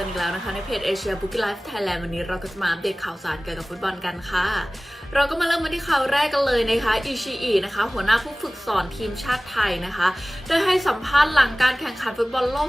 ินอีกแล้วนะคะในเพจเอเชียบุก i ไลฟ์ไทยแลนด์วันนี้เราก็จะมาอัปเดตข่าวสารเกี่ยวกับฟุตบอลกันค่ะ เราก็มาเริ่มกันที่ข่าวแรกกันเลยนะคะอิชิอินะคะ หัวหน้าผู้ฝึกสอนทีมชาติไทยนะคะได้ให้สัมภาษณ์หลังการแข่งขันฟุตบอลโลก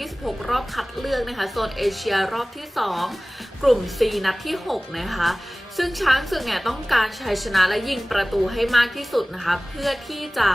2026 รอบคัดเลือกนะคะโซนเอเชียรอบที่ 2 กลุ่ม C นัดที่ 6 นะคะซึ่งช้างศึกเนี่ยต้องการชัยชนะและยิงประตูให้มากที่สุดนะคะเพื่อที่จะ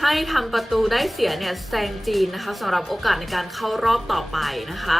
ให้ทำประตูได้เสียเนี่ยแซงจีนนะคะสำหรับโอกาสในการเข้ารอบต่อไปนะคะ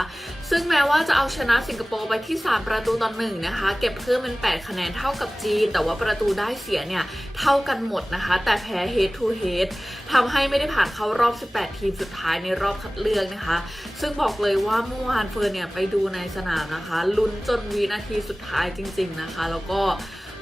ซึ่งแม้ว่าจะเอาชนะสิงคโปร์ไปที่ 3 ประตูต่อหนึ่งนะคะ เก็บเพิ่มเป็น 8 คะแนนเท่ากับจีน แต่ว่าประตูได้เสียเนี่ยเท่ากันหมดนะคะ แต่แพ้ head to head ทำให้ไม่ได้ผ่านเข้ารอบ 18 ทีมสุดท้ายในรอบคัดเลือกนะคะ ซึ่งบอกเลยว่าเมื่อวานเฟิร์นเนี่ยไปดูในสนามนะคะลุ้นจนวินาทีสุดท้ายจริง ๆนะคะ แล้วก็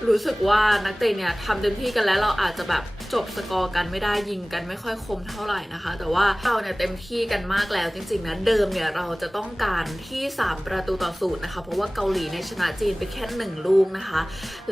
รู้สึกว่านักเตะเนี่ยทำเต็มที่กันแล้วเราอาจจะแบบ จบสกอร์กันไม่ได้ยิงกันไม่ค่อยคมเท่าไหร่นะคะ แต่ว่าเราเนี่ยเต็มที่กันมากแล้วจริงๆนะเดิมเนี่ยเราจะต้องการที่ 3 ประตูต่อศูนย์นะคะเพราะว่าเกาหลีในชนะจีนไปแค่หนึ่งลูกนะคะ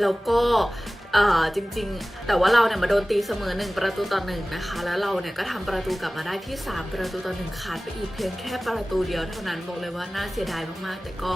แล้วก็เอ่อจริงๆ แต่ว่าเราเนี่ยมาโดนตีเสมอ 1 ประตูต่อหนึ่งนะคะ แล้วเราเนี่ยก็ทำประตูกลับมาได้ที่ 3 ประตูต่อหนึ่งขาดไปอีกเพียงแค่ประตูเดียวเท่านั้นบอกเลยว่าน่าเสียดายมากๆ แต่ก็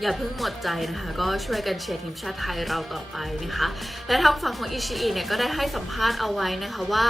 อย่าเพิ่งหมดใจนะคะ ก็ช่วยกันเชียร์ทีมชาติไทยเราต่อไปนะคะ และทางฝั่งของอิชิอิเนี่ยก็ได้ให้สัมภาษณ์เอาไว้นะคะว่า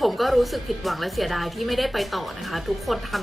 ผมก็รู้สึกผิดหวังและเสียดายที่ไม่ได้ไปต่อนะคะ ทุกคนทำ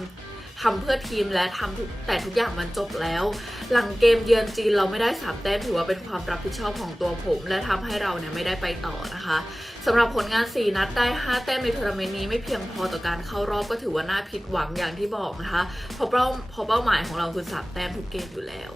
ทำเพื่อทีมและทำทุกแต่ทุกอย่างมันจบแล้ว หลังเกมเยือนจีนเราไม่ได้สามแต้มถือว่าเป็นความรับผิดชอบของตัวผม และทำให้เราเนี่ยไม่ได้ไปต่อนะคะสำหรับผลงาน 4 นัดได้ 5 แต้มในทัวร์นาเมนต์นี้ไม่เพียงพอต่อการเข้ารอบก็ถือว่าน่าผิดหวังอย่างที่บอกนะคะเพราะเป้าเพราะเป้าหมายของเราคือสามแต้มทุกเกมอยู่แล้ว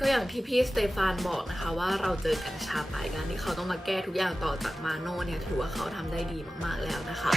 ก็อย่างที่พี่สเตฟานบอกนะคะว่าเราเจอกันชาไปการที่เขาต้องมาแก้ทุกอย่างต่อจากมาโน่เนี่ยถือว่าเขาทำได้ดีมากๆแล้วนะคะ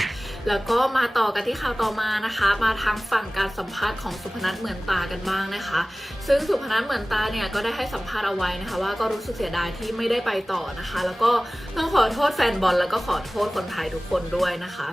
แล้วก็มาต่อกันที่ข่าวต่อมานะคะ มาทางฝั่งการสัมภาษณ์ของสุพนัทเหมือนตากันบ้างนะคะ ซึ่งสุพนัทเหมือนตาเนี่ยก็ได้ให้สัมภาษณ์เอาไว้นะคะ ว่าก็รู้สึกเสียดายที่ไม่ได้ไปต่อนะคะ แล้วก็ต้องขอโทษแฟนบอลแล้วก็ขอโทษคนไทยทุกคนด้วยนะคะ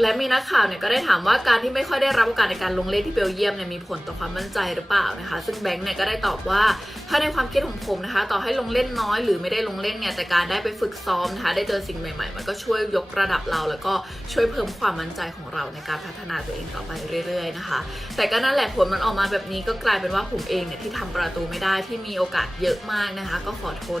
และมีนักข่าวเนี่ยก็ได้ถามว่าการที่ไม่ค่อยได้รับโอกาสในการลงเล่นที่เบลเยียมเนี่ยมีผลต่อความมั่นใจหรือเปล่านะคะ ซึ่งแบงค์เนี่ยก็ได้ตอบว่า ถ้าในความคิดของผมนะคะ ต่อให้ลงเล่นน้อยหรือไม่ได้ลงเล่นเนี่ยแต่การได้ไปฝึกซ้อมนะคะได้เจอสิ่งใหม่ๆ มันก็ช่วยยกระดับเรา แล้วก็ช่วยเพิ่มความมั่นใจของเราในการพัฒนาตัวเองต่อไปเรื่อยๆนะคะ แต่ก็นั่นแหละผลมันออกมาแบบนี้ก็กลายเป็นว่าผมเองเนี่ยที่ทำประตูไม่ได้ที่มีโอกาสเยอะมากนะคะ ก็ขอโทษ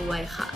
ด้วยค่ะ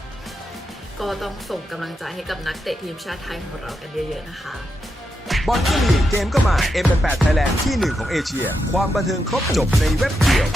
ก็ต้องส่งกำลังใจให้กับนักเตะทีมชาติไทยของเรากันเยอะๆนะคะ บอลก็มีเกมก็มา M8 Thailand ที่หนึ่งของเอเชีย ความบันเทิงครบจบในเว็บเดียว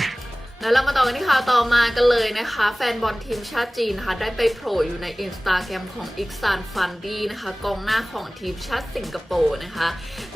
แล้วเรามาต่อกันที่ข่าวต่อมากันเลยนะคะ แฟนบอลทีมชาติจีนนะคะ ได้ไปโผล่อยู่ในอินสตาแกรมของอิกซานฟันดีนะคะ กองหน้าของทีมชาติสิงคโปร์นะคะ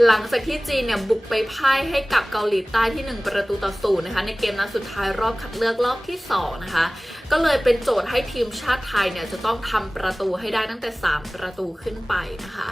หลังจากที่จีนเนี่ย บุกไปพ่ายให้กับเกาหลีใต้ที่ 1 ประตูต่อศูนย์นะคะ ในเกมนัดสุดท้ายรอบคัดเลือกรอบที่ 2 นะคะ ก็เลยเป็นโจทย์ให้ทีมชาติไทยเนี่ย จะต้องทำประตูให้ได้ตั้งแต่ 3 ประตูขึ้นไปนะคะ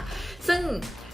ซึ่ง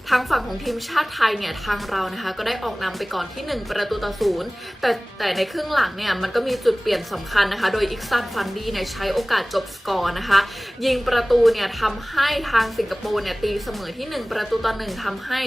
ทางฝั่งของทีมชาติไทยเนี่ยทางเรานะคะก็ได้ออกนำไปก่อนที่ 1 ประตูต่อศูนย์แต่แต่ในครึ่งหลังเนี่ยมันก็มีจุดเปลี่ยนสำคัญนะคะ โดยอิกซันฟันดีเนี่ยใช้โอกาสจบสกอร์นะคะ ยิงประตูเนี่ยทำให้ทางสิงคโปร์เนี่ยตีเสมอที่ 1 ประตูต่อหนึ่งทำให้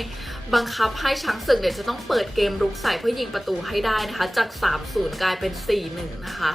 บังคับให้ช้างศึกเนี่ยจะต้องเปิดเกมรุกใส่เพื่อยิงประตูให้ได้นะคะ จาก 3-0 กลายเป็น 4-1 นะคะ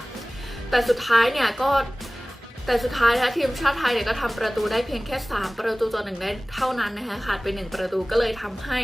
แต่สุดท้ายเนี่ยก็ แต่สุดท้ายนะคะทีมชาติไทยเนี่ยก็ทำประตูได้เพียงแค่ 3 ประตูต่อหนึ่งได้เท่านั้นนะคะขาดไป 1 ประตูก็เลยทำให้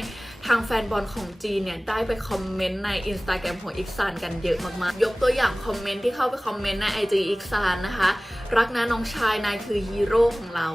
ทางแฟนบอลของจีนเนี่ยได้ไปคอมเมนต์ในอินสตาแกรมของอิกซานกันเยอะมากๆ ยกตัวอย่างคอมเมนต์ที่เข้าไปคอมเมนต์ใน IG อิกซานนะคะ รักนะน้องชายนายคือฮีโร่ของเรา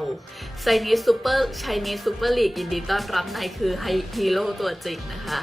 ไชนีซูเปอร์ไชนีซูเปอร์ลีกยินดีต้อนรับนายคือฮีโร่ตัวจริงนะคะ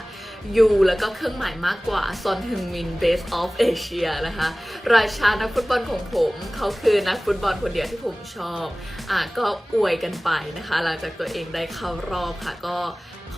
ยูแล้วก็เครื่องหมายมากกว่า ซอนฮึงมิน Best of Asia นะคะ ราชานักฟุตบอลของผมเขาคือนักฟุตบอลคนเดียวที่ผมชอบอะก็อวยกันไปนะคะ หลังจากตัวเองได้เข้ารอบค่ะ ก็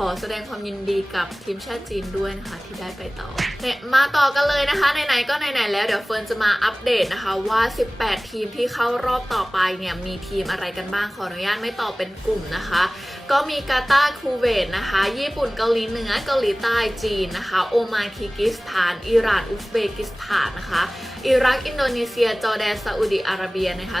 ขอแสดงความยินดีกับทีมชาติจีนด้วยนะคะ ที่ได้ไปต่อเนี่ยมาต่อกันเลยนะคะ ไหนๆก็ไหนๆแล้วเดี๋ยวเฟิร์นจะมาอัปเดตนะคะว่า 18 ทีมที่เข้ารอบต่อไปเนี่ยมีทีมอะไรกันบ้างขออนุญาตไม่ตอบเป็นกลุ่มนะคะ ก็มีกาตาร์คูเวตนะคะ ญี่ปุ่นเกาหลีเหนือเกาหลีใต้จีนนะคะ โอมานคีกิสถาน อิหร่าน อุซเบกิสถานนะคะ อิรัก อินโดนีเซีย จอร์แดน ซาอุดิอาระเบียนะคะ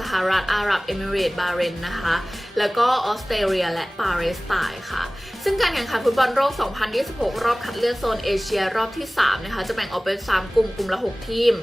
สหรัฐ อาหรับ เอมิเรต บาเรนนะคะ แล้วก็ออสเตรเลีย และปาเลสไตน์ค่ะ ซึ่งการแข่งขันฟุตบอลโลก 2026 รอบคัดเลือกโซนเอเชียรอบที่ 3 นะคะ จะแบ่งออกเป็น 3 กลุ่ม กลุ่มละ 6 ทีม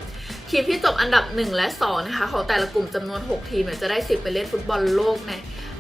ทีมที่จบอันดับ 1 และ 2 นะคะ ของแต่ละกลุ่มจำนวน 6 ทีมจะได้สิทธิ์ไปเล่นฟุตบอลโลกใน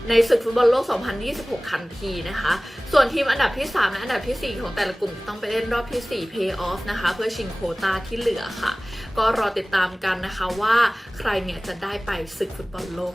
ในศึกฟุตบอลโลก 2026 ทันทีนะคะ ส่วนทีมอันดับที่ 3 และอันดับทีสี่4 ของแต่ละกลุ่มต้องไปเล่นรอบที่ 4 Play Off นะคะ เพื่อชิงโคตาที่เหลือค่ะ ก็รอติดตามกันนะคะว่าใครเนี่ยจะได้ไปศึกฟุตบอลโลก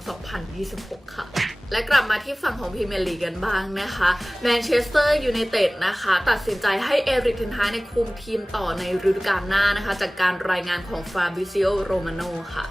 2026 ค่ะและกลับมาที่ฝั่งของพรีเมียร์ลีกกันบ้างนะคะแมนเชสเตอร์ยูไนเต็ดนะคะ ตัดสินใจให้เอริกเทนฮาในคุมทีมต่อในฤดูกาลหน้านะคะ จากการรายงานของฟาบิซิโอโรมาโนค่ะ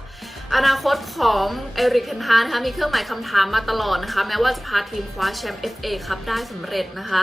อนาคตของเอริกเทนฮานะคะมีเครื่องหมายคำถามมาตลอดนะคะ แม้ว่าจะพาทีมคว้าแชมป์ FA ครับได้สำเร็จนะคะ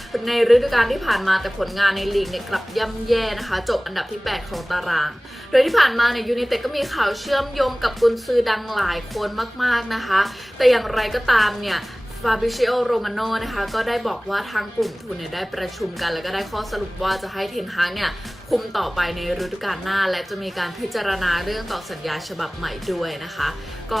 ในฤดูกาลที่ผ่านมาแต่ผลงานในลีกเนี่ยกลับย่ำแย่นะคะ จบอันดับที่ 8 ของตาราง โดยที่ผ่านมาเนี่ยยูไนเต็ดก็มีข่าวเชื่อมโยงกับกุนซือดังหลายคนมากๆนะคะ แต่อย่างไรก็ตามเนี่ยฟาบ i ิ i โอโรมาโนนะคะก็ได้บอกว่าทางกลุ่มทุนเนี่ยได้ประชุมกัน แล้วก็ได้ข้อสรุปว่าจะให้เทนฮากเนี่ยคุมต่อไปในฤดูกาลหน้า และจะมีการพิจารณาเรื่องต่อสัญญาฉบับใหม่ด้วยนะคะ ก็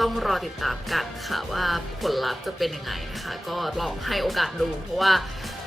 ต้องรอติดตามกันค่ะว่าผลลัพธ์จะเป็นยังไงนะคะ ก็ลองให้โอกาสดูเพราะว่า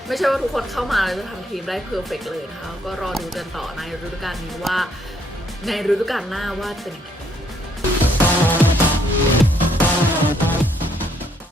ไม่ใช่ว่าทุกคนเข้ามาแล้วจะทำทีมได้เพอร์เฟกเลยนะคะก็รอดูกันต่อในฤดูกาลนี้ว่า ในฤดูกาลหน้าว่าจะเป็นยังไง